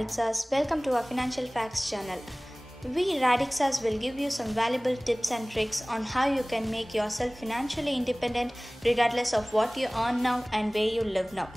Radixers, welcome to our Financial Facts channel. We Radixers will give you some valuable tips and tricks on how you can make yourself financially independent regardless of what you earn now and where you live now.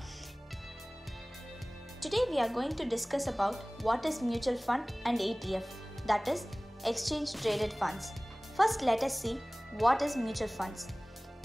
Today we are going to discuss about what is mutual fund and ETF, that is exchange traded funds. First let us see what is mutual funds.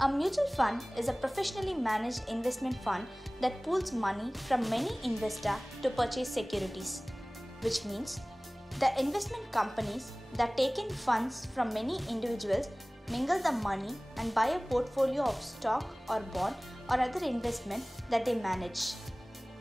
A mutual fund is a professionally managed investment fund that pools money from many investors to purchase securities, which means the investment companies that take in funds from many individuals mingle the money and buy a portfolio of stock or bond or other investment that they manage.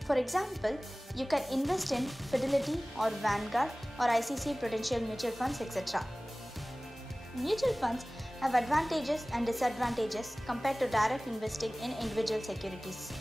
For example, you can invest in Fidelity or Vanguard or ICICI Prudential mutual funds, etc. Mutual funds have advantages and disadvantages compared to direct investing in individual securities.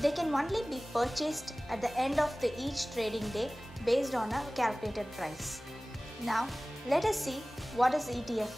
They can only be purchased at the end of the each trading day based on a calculated price. Now, let us see what is ETF.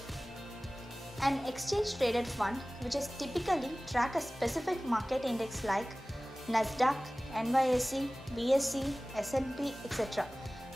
An exchange traded fund which is typically track a specific market index like Nasdaq, NYSE, BSE, S&P, etc.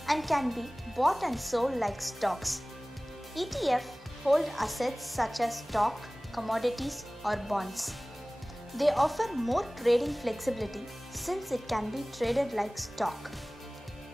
and can be bought and sold like stocks. ETF hold assets such as stock, commodities or bonds. They offer more trading flexibility since it can be traded like stock.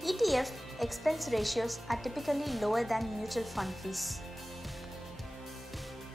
ETF expense ratios are typically lower than mutual fund fees.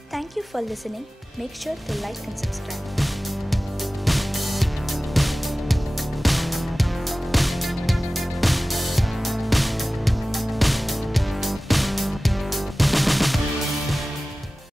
Thank you for listening. Make sure to like and subscribe.